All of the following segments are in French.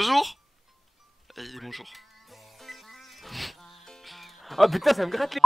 Bonjour Allez, bonjour. Oh putain, ça me gratte les.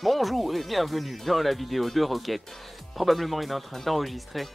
Bonjour et bienvenue dans la vidéo de Rocket. Probablement il est en train d'enregistrer.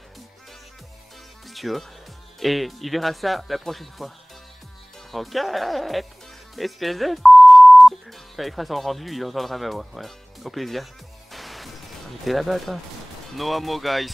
Si tu veux. Et il verra ça la prochaine fois. Rocket Espèce de Quand il fera son rendu, il entendra ma voix. Voilà. Au plaisir. Mais t'es là-bas toi? No ammo, guys.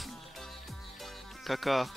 Caca.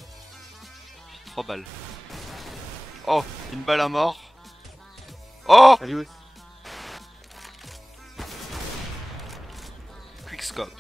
3 balles. Oh, une balle à mort. Oh Salut Quickscope.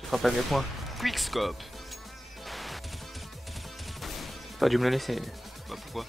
Tu feras pas mieux que moi. Quickscope. T'aurais dû me le laisser. Bah pourquoi?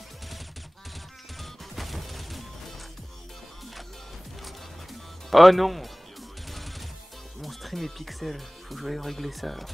Oh non Mon stream est pixel. Faut que je vais régler ça alors.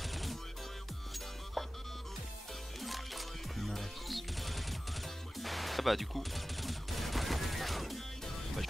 Ah bah du coup. Bah,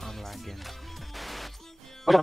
I'm lagging. Oh.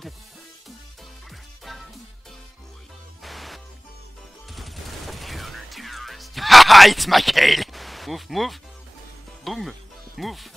Haha, it's my kill! Move, move! Boom! Move!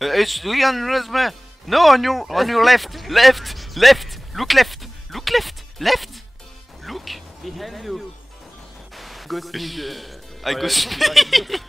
Uh, it's Ian Lesme! No, on your on your left! Left! Left! Look left! Look left! Left! Look! Behind you. Mid. euh, I go speed!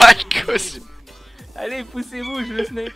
I go Allez, poussez-vous, je le sniper.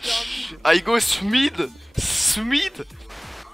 I go smid! Smid!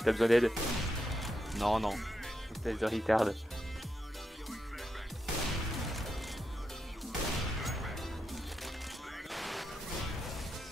T'as besoin d'aide Non, non. Espèce de retard.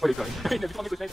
Oh les conneries. Il a vu 3 mecs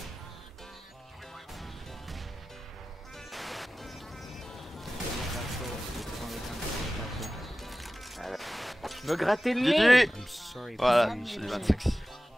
me grattais le nez. Voilà, j'ai les 25.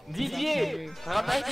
Didier Ramasse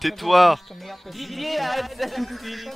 Tais-toi! Didier, arrête ça tout de suite.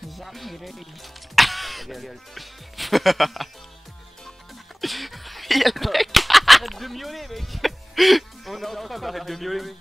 Il y a le mec! Arrête de miauler mec On est en train d'arrêter de miauler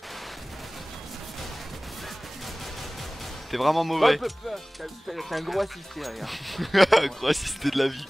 T'es vraiment mauvais. T'as t'as un gros assisté regarde Gros assisté de la vie.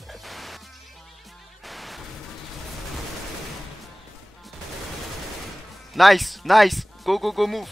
Nice, nice. Go, go, go, move.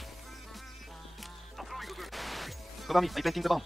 Me, I planting the bomb.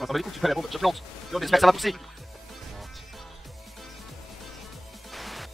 On s'en bat les couilles, tu fais la bombe, je plante. J'espère que ça va pousser.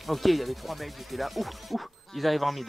Ok, il y avait trois mecs, j'étais là. Ouh, ouh, ils arrivent en mid.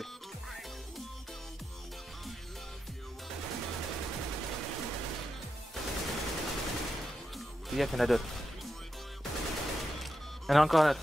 Fais gaffe, il y en a d'autres. Il y en a encore un autre.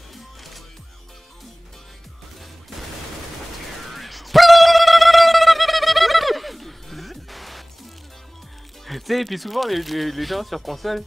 tu sais, et puis souvent les, les- les gens sur console,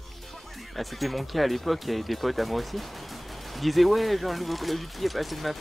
ah, c'était mon cas à l'époque, il y avait des potes à moi aussi. Ils disaient ouais genre le nouveau Call of Duty a pas assez de map.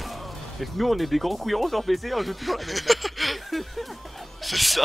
Et nous on est des gros couillons sur PC, on joue toujours la même map. C'est ça.